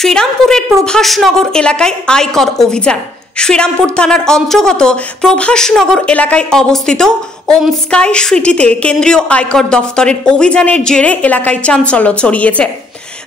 শ্রীরামপুরের প্রভাসনগর এলাকায় আয়কর অভিযান। শ্রীরামপুর থানার অন্তর্গত প্রভাসনগর এলাকায় অবস্থিত ওম স্কাই সিটিতে কেন্দ্রীয় আয়কর দফতরের অভিযানের জেরে এলাকায় চাঞ্চল্য ছড়িয়েছে।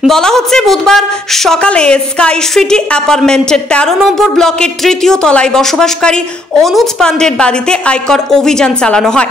বলা হচ্ছে, বুধবার সকালে স্কাই সিটি অ্যাপার্টমেন্টের তেরো নম্বর ব্লকের তৃতীয় তলায় বসবাসকারী অনুজ পান্ডের বাড়িতে আয়কর অভিযান চালানো হয়।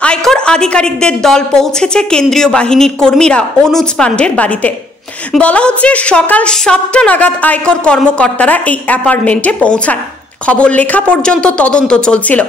আয়কর আধিকারিকদের দল পৌঁছেছে কেন্দ্রীয় বাহিনীর কর্মীরা অনুজ পান্ডের বাড়িতে। বলা হচ্ছে সকাল সাতটা নাগাদ আয়কর কর্মকর্তারা এই অ্যাপার্টমেন্টে পৌঁছান। খবর লেখা পর্যন্ত তদন্ত চলছিল।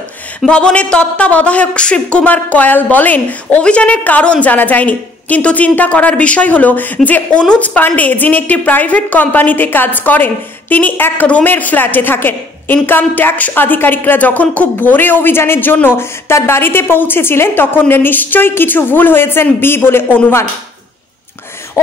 ভবনের তত্ত্বাবধায়ক শিবকুমার কয়াল বলেন, অভিযানের কারণ জানা যায়নি। কিন্তু চিন্তা করার বিষয় হলো যে অনুজ পান্ডে যিনি একটি প্রাইভেট কোম্পানিতে কাজ করেন, তিনি এক রুমের ফ্ল্যাটে থাকেন। ইনকাম ট্যাক্স আধিকারিকরা যখন খুব ভোরে অভিযানের জন্য তার বাড়িতে পৌঁছেছিলেন, তখন নিশ্চয়ই কিছু ভুল হয়েছেন বি বলে অনুমান।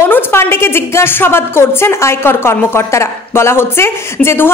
অনুজ পান্ডেকে জিজ্ঞাসাবাদ করছেন আয়কর কর্মকর্তারা বলা হচ্ছে যে দু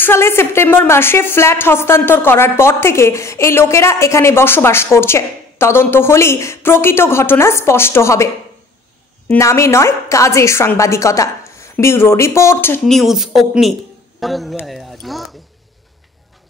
সালে সেপ্টেম্বর মাসে ফ্ল্যাট হস্তান্তর করার পর থেকে এই লোকেরা এখানে বসবাস করছে তদন্ত হলেই প্রকৃত ঘটনা স্পষ্ট হবে নামে নয় কাজে সাংবাদিকতা ব্যুরো রিপোর্ট নিউজ অগ্নি क्या हुआ है आज यहाँ पे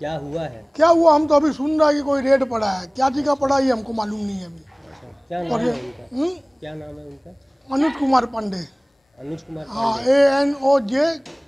क्या हुआ है क्या हुआ हम तो अभी सुन रहे हैं कि कोई रेड पड़ा है क्या चीज का पड़ा ये हमको मालूम नहीं है अभी अच्छा, क्या नाम और है ये उनका हम्म? क्या नाम है उनका अनुज कुमार पांडे। अनुज कुमार हाँ A N O J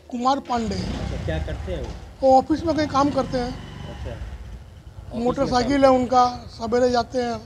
Kumar Pandey. अच्छा, क्या करते हैं वो? ऑफ़िस में कहीं काम करते हैं। अच्छा। मोटरसाइकिल है उनका सवेरे जाते हैं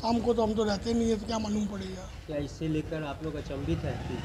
शाम को तो हम तो रहते नहीं है तो क्या मालूम पड़ेगा। क्या इससे लेकर आप लोग अचंभित है कि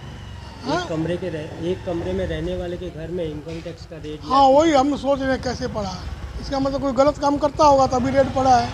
हाँ? एक कमरे के रह, एक कमरे में रहने वाले के घर में इनकम टैक्स का रेट हाँ वही हम सोच रहे हैं कैसे पड़ा है। इसका मतलब कोई गलत काम करता होगा तभी रेट पड़ा है।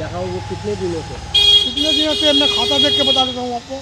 यहाँ वो कितने दिनों से? कितने दिनों से मैं खाता देख के बता देता हूँ आपको।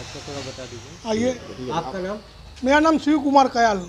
अच्छा थोड़ा बता दीजिए। आइए। आपका नाम? मेरा नाम शिव कुमार कयाल।